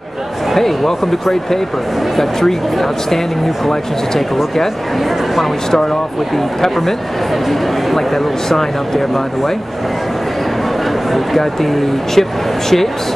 Hey, welcome to Crate Paper. Got three outstanding new collections to take a look at. Why don't we start off with the peppermint? I like that little sign up there, by the way. We've got the chip shapes.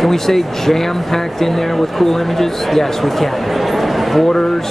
Can we say jam-packed in there with cool images? Yes, we can. Borders,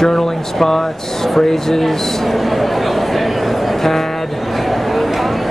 journaling spots, phrases, pad,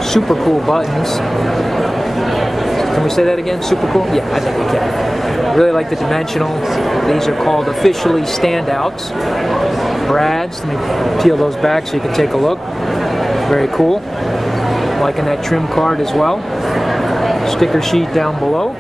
super cool buttons. Can we say that again? Super cool? Yeah, I think we can. Really like the dimensional. These are called officially standouts. Brads, let me peel those back so you can take a look. Very cool. Liking that trim card as well. Sticker sheet down below.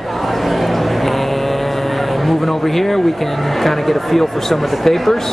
And moving over here, we can kind of get a feel for some of the papers.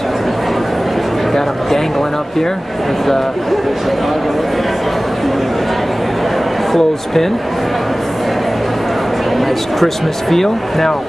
Got them dangling up here with the clothespin nice Christmas feel. Now,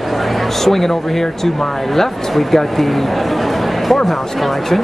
swinging over here to my left, we've got the farmhouse collection.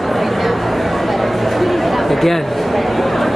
Again,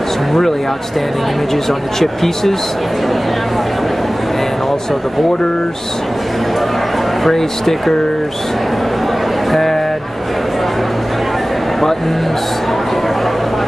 some really outstanding images on the chip pieces. And also the borders, phrase stickers, pad, buttons,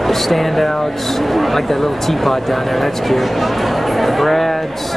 the standouts. I like that little teapot down there, that's cute. The brads,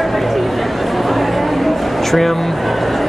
trim,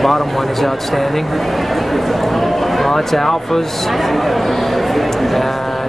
bottom one is outstanding. Uh, Lots of alphas.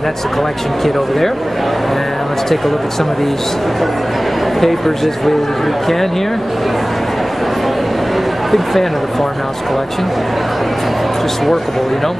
That's the collection kit over there. And let's take a look at some of these papers as we, as we can here. Big fan of the farmhouse collection. Just workable, you know.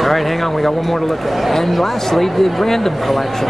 All right, hang on, we got one more to look at. And lastly, the random collection.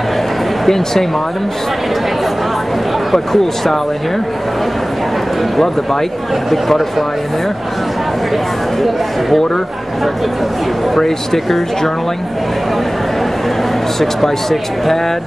Again, same items, but cool style in here. Love the bike, big butterfly in there. Border, phrase stickers, journaling, 6x6 pad,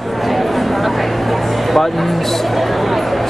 buttons,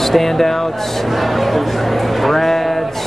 standouts, brads,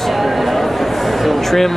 trim,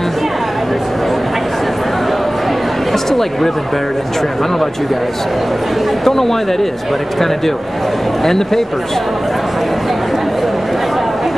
I still like ribbon better than trim. I don't know about you guys. Don't know why that is, but it kind of do. And the papers.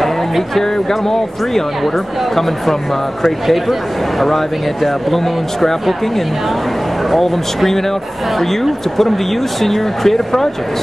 And we carry, we got them all three on order, coming from uh, Crate Paper, arriving at uh, Blue Moon Scrapbooking, and all of them screaming out for you to put them to use in your creative projects.